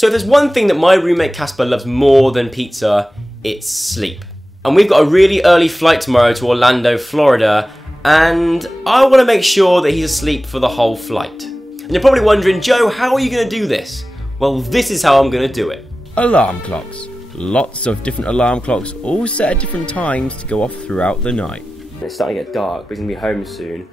So if there's one thing that my roommate Caspar loves more than pizza, it's sleep. And we've got a really early flight tomorrow to Orlando, Florida, and I want to make sure that he's asleep for the whole flight. And you're probably wondering, Joe, how are you going to do this? Well, this is how I'm going to do it. Alarm clocks. Lots of different alarm clocks, all set at different times to go off throughout the night. It's starting to get dark, but he's going to be home soon.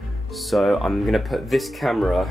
So I'm going to put this camera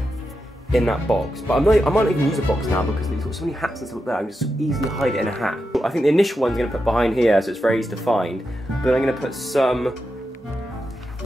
in that box. But I'm not, I might not even use a box now because it's got so many hats and stuff up there. I can just easily hide it in a hat. I think the initial one's going to put behind here, so it's very easy to find. But I'm going to put some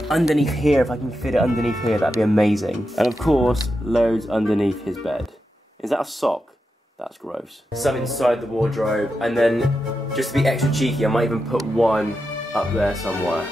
underneath here. If I can fit it underneath here, that'd be amazing. And of course, loads underneath his bed. Is that a sock? That's gross. Some inside the wardrobe, and then just to be extra cheeky, I might even put one up there somewhere.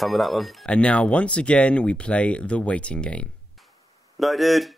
Fun with that one. And now, once again, we play the waiting game. No, dude.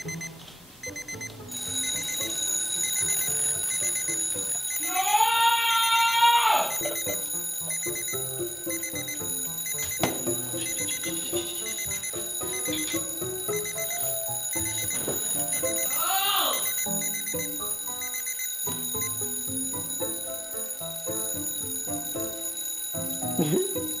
Mm-hmm.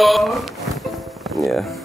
John! Yeah.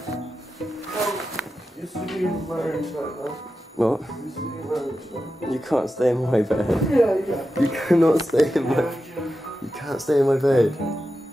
You're sleeping married tonight, man. What? You're sleeping married tonight. You can't stay in my bed. Yeah, yeah. You cannot stay in my. You can't stay in my bed.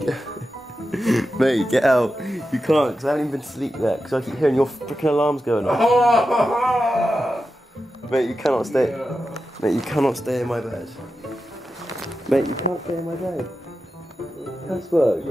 Mate, get out. You can't, because I haven't even been sleep yet, because I keep hearing your freaking alarms going off. Mate, you cannot stay. Mate, you cannot stay in my bed. Mate, you can't stay in my bed. Caspar,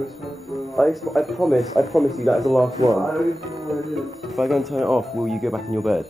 I, I promise, I promise you that is the last one. don't even know what it is. If I go and turn it off, will you go back in your bed?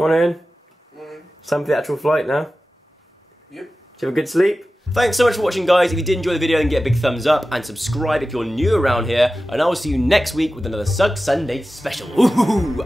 Come on in. Morning. It's time for the actual flight now. Yep. Did you have a good sleep? Thanks so much for watching, guys. If you did enjoy the video, then get a big thumbs up and subscribe if you're new around here. And I will see you next week with another Sugg Sunday special. Ooh.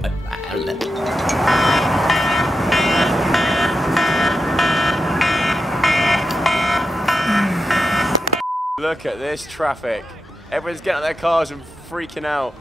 Look at this traffic. Everyone's getting out of their cars and freaking out.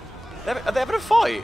Are they having a fight?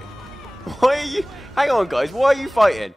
Why are you? Hang on, guys. Why are you fighting?